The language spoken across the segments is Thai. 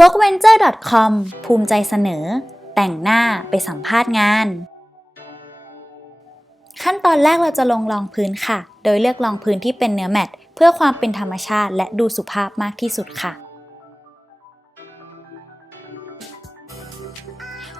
workventure.com ภูมิใจเสนอ แต่งหน้าไปสัมภาษณ์งาน ขั้นตอนแรกเราจะลงรองพื้นค่ะ โดยเลือกรองพื้นที่เป็นเนื้อแมตต์เพื่อความเป็นธรรมชาติและดูสุภาพมากที่สุดค่ะ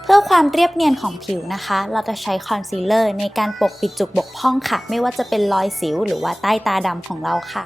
เพื่อความเรียบเนียนของผิวนะคะ เราจะใช้คอนซีลเลอร์ในการปกปิดจุดบกพร่องค่ะ ไม่ว่าจะเป็นรอยสิวหรือว่าใต้ตาดำของเราค่ะ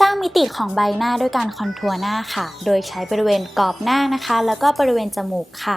สร้างมิติของใบหน้าด้วยการคอนทัวร์หน้าค่ะ โดยใช้บริเวณกรอบหน้านะคะ แล้วก็บริเวณจมูกค่ะ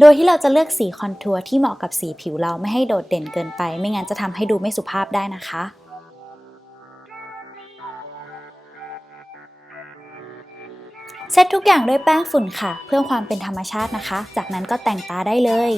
โดยที่เราจะเลือกสีคอนทัวร์ที่เหมาะกับสีผิวเราไม่ให้โดดเด่นเกินไป ไม่งั้นจะทำให้ดูไม่สุภาพได้นะคะเซตทุกอย่างด้วยแป้งฝุ่นค่ะ เพื่อความเป็นธรรมชาตินะคะ จากนั้นก็แต่งตาได้เลย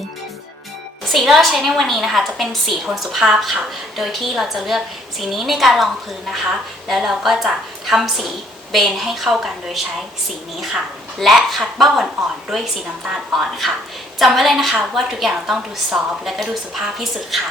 สีที่เราใช้ในวันนี้นะคะ จะเป็นสีโทนสุภาพค่ะ โดยที่เราจะเลือกสีนี้ในการรองพื้นนะคะ แล้วเราก็จะทำสีเบนให้เข้ากันโดยใช้สีนี้ค่ะ และคัดเบ้าอ่อนๆด้วยสีน้ำตาลอ่อนค่ะจำไว้เลยนะคะว่าทุกอย่างต้องดูซอฟและก็ดูสุภาพที่สุดค่ะ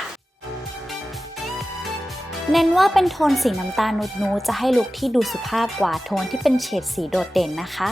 เน้นว่าเป็นโทนสีน้ำตาลนูดๆจะให้ลุคที่ดูสุภาพกว่าโทนที่เป็นเฉดสีโดดเด่นนะคะ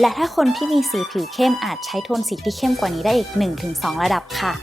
และถ้าคนที่มีสีผิวเข้มอาจใช้โทนสีที่เข้มกว่านี้ได้อีก 1-2 ระดับค่ะ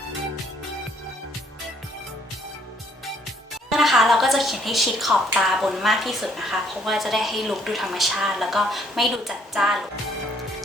ก็จะเขียนให้ชิดขอบตาบนมากที่สุดนะคะ เพราะว่าจะได้ให้ลุคดูธรรมชาติ แล้วก็ไม่ดูจัดจ้าน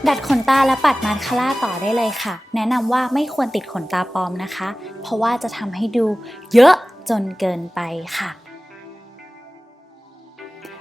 ดัดขนตาและปัดมาสคาร่าต่อได้เลยค่ะ แนะนำว่าไม่ควรติดขนตาปลอมนะคะ เพราะว่าจะทำให้ดูเยอะจนเกินไปค่ะ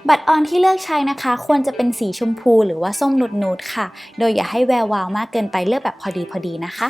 บัตรออนที่เลือกใช้นะคะ ควรจะเป็นสีชมพูหรือว่าส้มนูดๆค่ะ โดยอย่าให้แวววาวมากเกินไปเลือกแบบพอดีพอดีนะคะ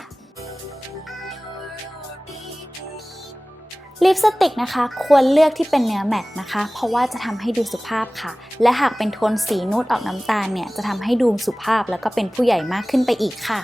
ลิปสติกนะคะ ควรเลือกที่เป็นเนื้อแมตต์นะคะ เพราะว่าจะทำให้ดูสุภาพค่ะ และหากเป็นโทนสีนูดออกน้ำตาลเนี่ยจะทำให้ดูสุภาพแล้วก็เป็นผู้ใหญ่มากขึ้นไปอีกค่ะ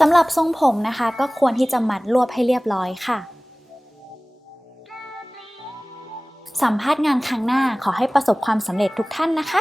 สำหรับทรงผมนะคะ ก็ควรที่จะมัดรวบให้เรียบร้อยค่ะ สัมภาษณ์งานครั้งหน้าขอให้ประสบความสำเร็จทุกท่านนะคะ